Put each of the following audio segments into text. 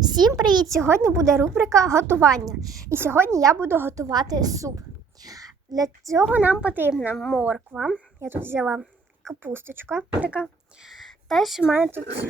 Всім привіт! Сьогодні буде рубрика готування. І сьогодні я буду готувати суп. Для цього нам потрібна морква. Я тут взяла капусточка така. Теж в мене тут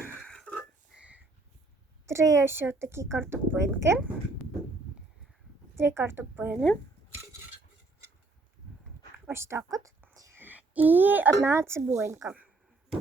три ось такі картоплинки. Три картоплини. Ось так от. І одна цибулинка.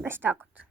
Ось так от.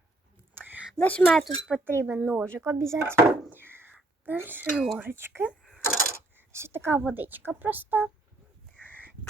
Далі мене тут потрібен ножик обов'язково. Далі ложечки. Ось така водичка проста.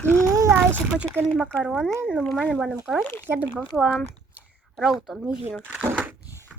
І я ще хочу кинути макарони. Ну, бо в мене були макарони, я додала роутон, мівіну.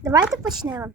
Давайте почнемо.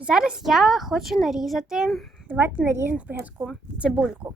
Зараз я хочу нарізати. Давайте наріжемо спочатку цибульку.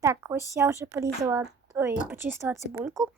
Так, ось я вже порізала, ой, почистила цибульку.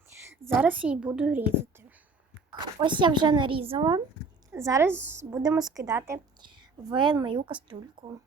Зараз її буду різати. Ось я вже нарізала. Зараз будемо скидати в мою каструльку.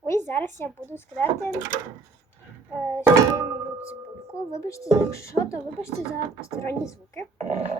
Ось зараз я буду скидати е, мою цибульку. Вибачте, якщо то вибачте за посторонні звуки.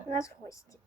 У нас в гості.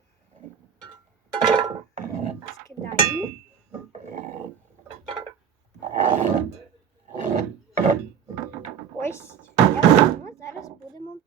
Скидаємо. Ось я. Зараз будемо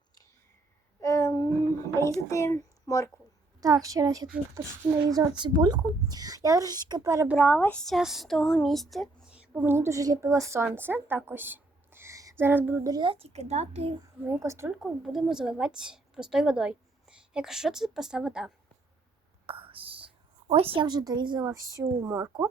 ем, різати моркву. Так, ще раз я тут почти нарізала цибульку. Я трошечки перебралася з того місця, бо мені дуже ліпило сонце. Так ось. Зараз буду дорізати і кидати в мою каструльку і будемо заливати простою водою. Якщо це проста вода. Ось я вже дорізала всю морку.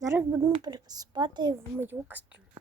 Зараз будемо пересипати в мою каструльку.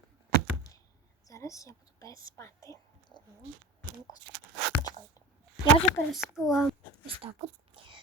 Зараз я буду пересипати. Я вже пересипала ось так от.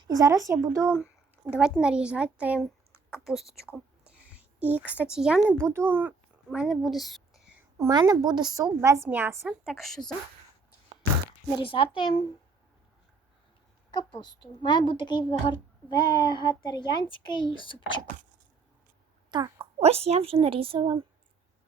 І зараз я буду давайте нарізати капусточку. І, кстати, я не буду. У мене буде суп. У мене буде суп без м'яса, так що за нарізати капусту. У мене буде такий вегар- вегетаріанський супчик. Так, ось я вже нарізала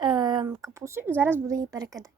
е, капусту і зараз буду її перекидати.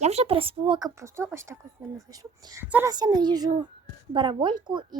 Я вже пересипала капусту, ось так в мене вийшло. Зараз я наріжу барабольку і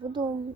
буду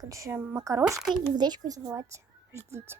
коротше, макарошки і водичкою заливати. Ждіть.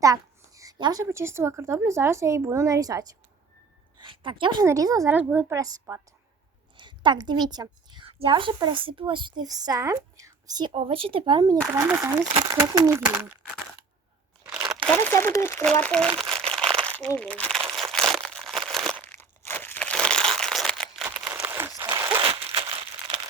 Так, я вже почистила картоплю, зараз я її буду нарізати. Так, я вже нарізала, зараз буду пересипати. Так, дивіться, я вже пересипала сюди все, всі овочі, тепер мені треба зараз відкрити мівіну. Зараз я буду відкривати. Ось так от.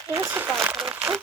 І висипаю, коротше.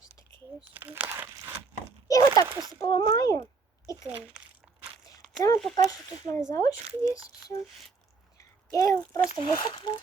Ось такий ось. Я його так просто поламаю і кину. Це ми поки що тут в мене залишки є все. Я його просто висиплю,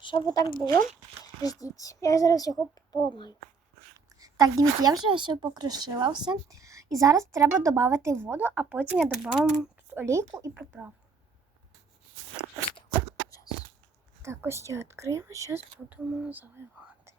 щоб отак було. Ждіть. Я зараз його поламаю. Так, дивіться, я вже все покришила все. І зараз треба додати воду, а потім я додам олійку і приправу. Ось так. ось я відкрила, зараз будемо заливати.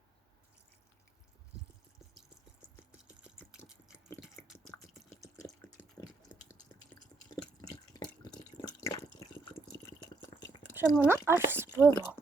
Щоб воно аж сплило.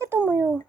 Я думаю,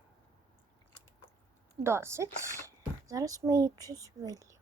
досить. Зараз ми її щось вильємо.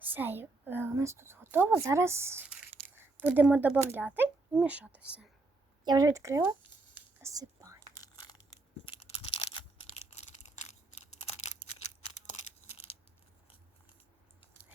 Все, е, у нас тут готово. Зараз будемо додати і мішати все. Я вже відкрила. Засипаю.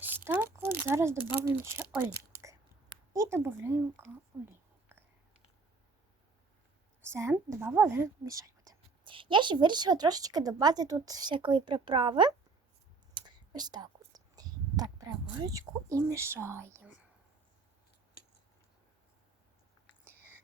Ось так от. Зараз додаємо ще олійки. І додаємо олійки. Все, додавали, мішати будемо. Я ще вирішила трошечки додати тут всякої приправи. Ось так. Так, беремо і мішаємо.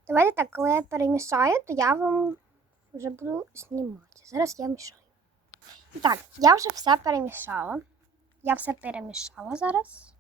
Давайте так, коли я перемішаю, то я вам вже буду знімати. Зараз я мішаю. І Так, я вже все перемішала. Я все перемішала зараз.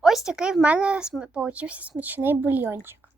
Ось такий в мене получився смачний бульйончик.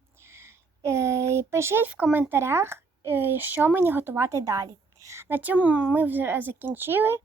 Е, Пишіть в коментарях, е, що мені готувати далі. На цьому ми вже закінчили.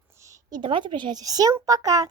І давайте прощатися. Всім пока!